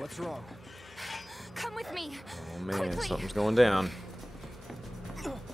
What's wrong? Come with me! Oh man, Quickly. something's going down.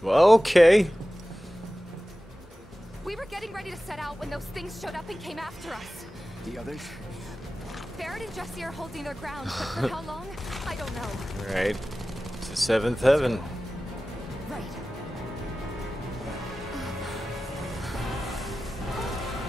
Well, okay. We were getting ready to set out when those things showed up and came after us. The others? Barret and Jessie are holding their ground, but for how long? I don't know. Right. It's the seventh heaven. Right.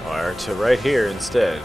Or to right here instead.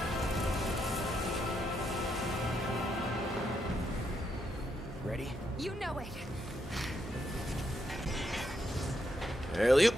Ready? You know it. Alley oop.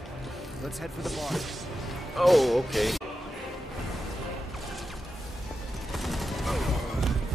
Let's head for the bar. Oh, okay.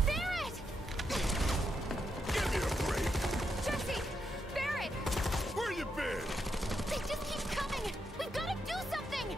Barret! Give me a break. Jessie! Barret! Where you been? They just keep coming! We've got to do something!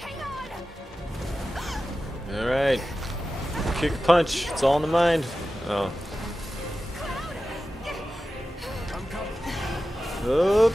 Hang on! All right. Kick punch. It's all in the mind. Oh. Coming. Oop.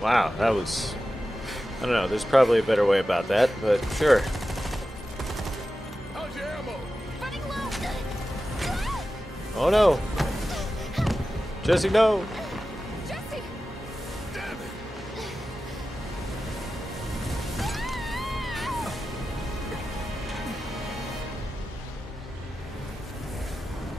Wow, that was. I don't know. There's probably a better way about that, but sure. How's your ammo? Running low! Oh no! Jessie, no!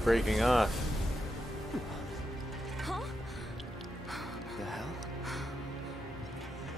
They're breaking off. Huh? The hell?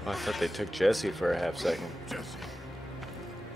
Oh, I thought they took Jessie for a half second. Jessie.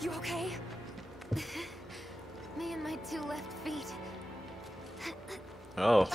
You okay? Me and my two left feet. Oh,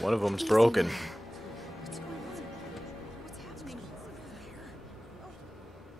one of them's broken.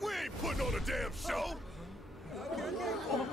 We ain't putting on a damn show. Oh,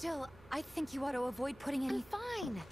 Still, I think you ought to avoid putting any. fine.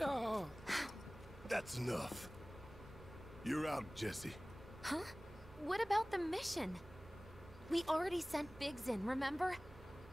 Oh, That's enough. You're out, Jessie. Huh? What about the mission? We already sent Biggs in, remember?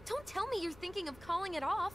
Don't tell me you're thinking of calling it off.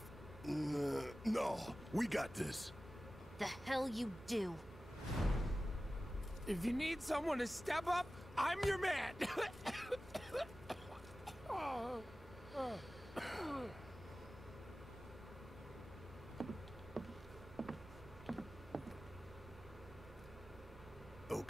Uh, no, we got this. The hell you do. If you need someone to step up, I'm your man. Oh, oh.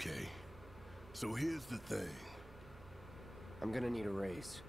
Okay. So here's the thing. I'm gonna need a raise.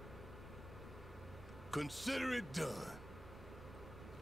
Consider it done.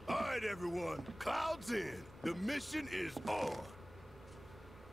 All right, everyone. Clouds in. The mission is on.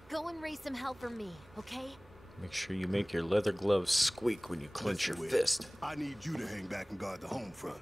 Go and raise some hell for me, okay? Make sure you make your leather gloves squeak when you clench your Listen, fist. I need you to hang back and guard the home front,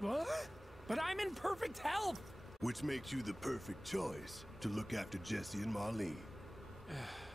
what? But I'm in perfect health. which makes you the perfect choice to look after Jessie and Marlene.